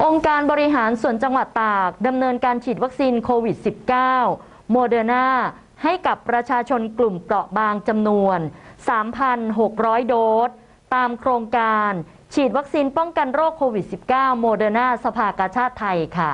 องค์การบริหารส่วนจังหวัดตากดำเนินการฉีดวัคซีนโควิด -19 โมเดอร์นาให้กับประชาชนกลุ่มเปราะบางจำนวน 3,600 โดส ตามโครงการ ฉีดวัคซีนป้องกันโรคโควิด -19 โมเดอร์นาสภากาชาติไทยค่ะ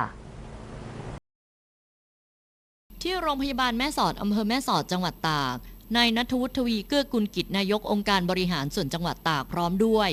ที่โรงพยาบาลแม่สอดอำเภอแม่สอดจังหวัดตาก นายนัทวุฒิทวีเกื้อกุลกิจนายกองค์การบริหารส่วนจังหวัดตากพร้อมด้วย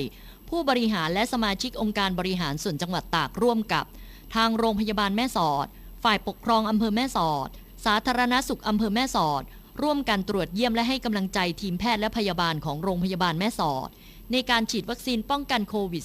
ผู้บริหารและสมาชิกองค์การบริหารส่วนจังหวัดตากร่วมกับ ทางโรงพยาบาลแม่สอด ฝ่ายปกครองอำเภอแม่สอด สาธารณสุขอำเภอแม่สอด ร่วมกันตรวจเยี่ยมและให้กำลังใจทีมแพทย์และพยาบาลของโรงพยาบาลแม่สอด ในการฉีดวัคซีนป้องกันโควิด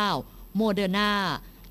-19 โมเดอร์นา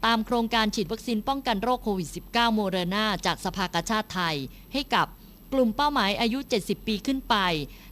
ตามโครงการฉีดวัคซีนป้องกันโรคโควิด -19 โมเดอร์นาจากสภากาชาติไทยให้กับ กลุ่มเป้าหมายอายุ 70 ปีขึ้นไป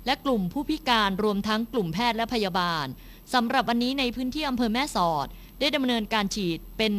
และกลุ่มผู้พิการรวมทั้งกลุ่มแพทย์และพยาบาลสำหรับวันนี้ในพื้นที่อำเภอแม่สอด ได้ดำเนินการฉีดเป็น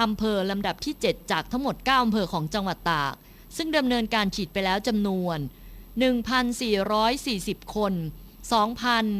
อำเภอลำดับที่ 7 จากทั้งหมด 9 อำเภอของจังหวัดตาก ซึ่งดำเนินการฉีดไปแล้วจำนวน 1,440 คน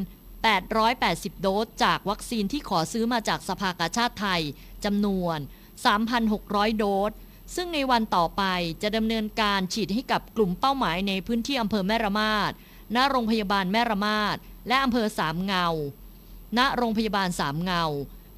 2,880 โดสจากวัคซีนที่ขอซื้อมาจากสภากาชาติไทยจำนวน 3,600 โดส ซึ่งในวันต่อไปจะดำเนินการฉีดให้กับกลุ่มเป้าหมายในพื้นที่อำเภอแม่ระมาดณโรงพยาบาลแม่ระมาดและอำเภอสามเงา ณ โรงพยาบาลสามเงา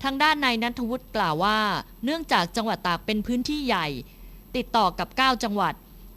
ทางด้านนายนัทวุฒิกล่าวว่า เนื่องจากจังหวัดตากเป็นพื้นที่ใหญ่ ติดต่อกับ 9 จังหวัด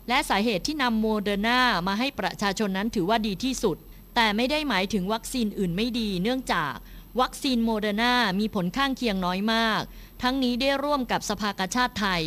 และสาเหตุที่นำโมเดอร์นามาให้ประชาชนนั้นถือว่าดีที่สุด แต่ไม่ได้หมายถึงวัคซีนอื่นไม่ดี เนื่องจากวัคซีนโมเดอร์นามีผลข้างเคียงน้อยมาก ทั้งนี้ได้ร่วมกับสภากาชาติไทย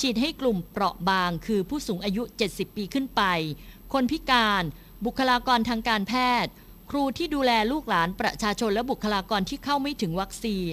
ฉีดให้กลุ่มเปราะบาง คือผู้สูงอายุ 70 ปีขึ้นไป คนพิการ บุคลากรทางการแพทย์ ครูที่ดูแลลูกหลานประชาชนและบุคลากรที่เข้าไม่ถึงวัคซีน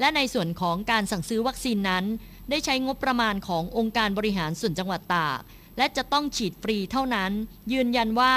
และในส่วนของการสั่งซื้อวัคซีนนั้น ได้ใช้งบประมาณขององค์การบริหารส่วนจังหวัดตาก และจะต้องฉีดฟรีเท่านั้น ยืนยันว่า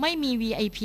ไม่มี VIP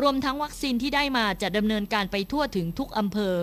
รวมทั้งวัคซีนที่ได้มาจะดำเนินการไปทั่วถึงทุกอำเภอ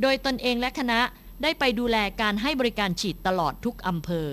โดยตนเองและคณะ ได้ไปดูแลการให้บริการฉีดตลอดทุกอำเภอ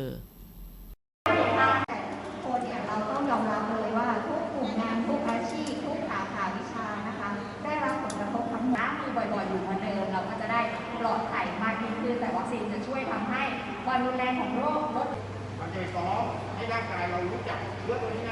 คนเนี่ยเราต้องยอมรับเลยว่าทุกกลุ่มงานทุกอาชีพทุกสาขาวิชานะคะได้รับผลกระทบทั้งหมดล้างมือบ่อยๆอยู่เหมือนเดิมเราก็จะได้ปลอดภัยมากยิ่งขึ้นแต่วัคซีนจะช่วยทำให้ความรุนแรงของโรคลดมันจะไปซ้อมให้ร่างกายเรารู้จักเรื่องตัวนี้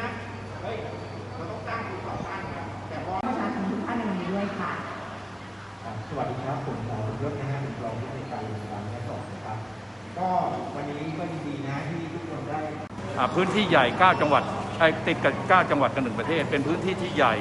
พื้นที่ใหญ่ 9 จังหวัดเอ้ยติดกับ 9 จังหวัดกันหนึ่งประเทศ เป็นพื้นที่ที่ใหญ่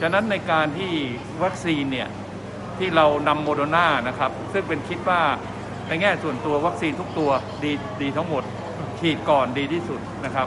ฉะนั้นในการที่วัคซีนเนี่ยที่เรานำโมโดนานะครับ ซึ่งเป็นคิดว่าในแง่ส่วนตัววัคซีนทุกตัวดีดีทั้งหมดฉีดก่อนดีที่สุดนะครับ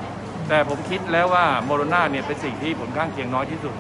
แต่ผมคิดแล้วว่าโมโดนาเนี่ยเป็นสิ่งที่ผลข้างเคียงน้อยที่สุด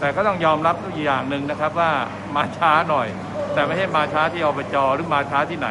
แต่ก็ต้องยอมรับตัวอย่างหนึ่งนะครับว่ามาช้าหน่อย แต่ไม่ใช่มาช้าที่อบจหรือมาช้าที่ไหน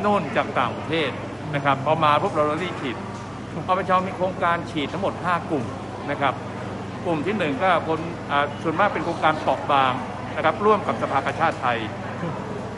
โน่นจากต่างประเทศนะครับพอมาปุ๊บเรารีบฉีด อบจมีโครงการฉีดทั้งหมด 5 กลุ่มนะครับ กลุ่มที่หนึ่งก็คนส่วนมากเป็นโครงการเปราะบางนะครับ ร่วมกับสภากาชาติไทย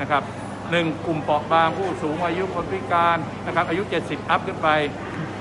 นะครับหนึ่งกลุ่มเปราะบางผู้สูงอายุคนพิการนะครับอายุ 70 อัพขึ้นไป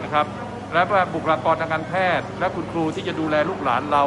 นะครับแล้วก็บุคลากรทางการแพทย์ และคุณครูที่จะดูแลลูกหลานเรา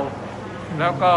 แล้วก็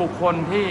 บุคคลที่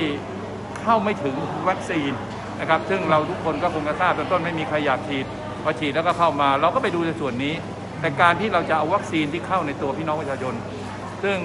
เข้าไม่ถึงวัคซีนนะครับ ซึ่งเราทุกคนก็คงจะทราบตอนต้นไม่มีใครอยากฉีด พอฉีดแล้วก็เข้ามาเราก็ไปดูในส่วนนี้ แต่การที่เราจะเอาวัคซีนที่เข้าในตัวพี่น้องประชาชน ซึ่ง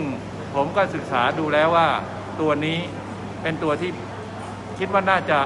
ผมก็ศึกษาดูแล้วว่าตัวนี้เป็นตัวที่คิดว่าน่าจะ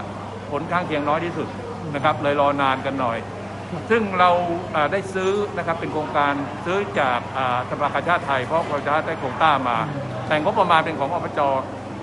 ผลข้างเคียงน้อยที่สุดนะครับเลยรอนานกันหน่อย ซึ่งเราได้ซื้อนะครับเป็นโครงการซื้อจากอ่าสภากาชาติไทยเพราะเราจะได้โครงต้ามา แต่งบประมาณเป็นของอบจ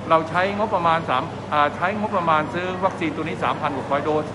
เราใช้งบประมาณสามใช้งบประมาณซื้อวัคซีนตัวนี้ 3,600 โดส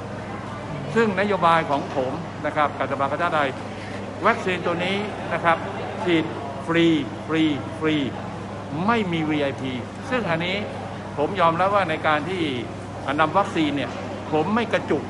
ซึ่งนโยบายของผมนะครับกับสภากาชาติไทยวัคซีนตัวนี้นะครับฉีดฟรีฟรีฟรีไม่มี VIP ซึ่งอันนี้ผมยอมรับว่าในการที่นำวัคซีนเนี่ยผมไม่กระจุก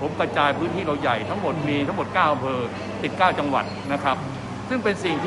ผมกระจายพื้นที่เราใหญ่ทั้งหมดมีทั้งหมด 9อำเภอติด9จังหวัดนะครับ ซึ่งเป็นสิ่งที่